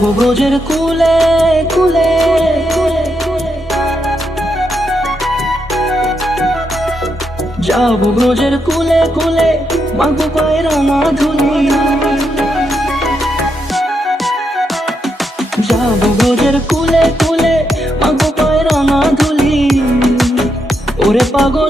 যাব ব্রজের কুলে কুলে। যাব ব্রজের কুলে কুলে, মাগো পায়রা না যাব ব্রজের কুলে কুলে, মাগো পায়রা না ধুলি ওরে পাগল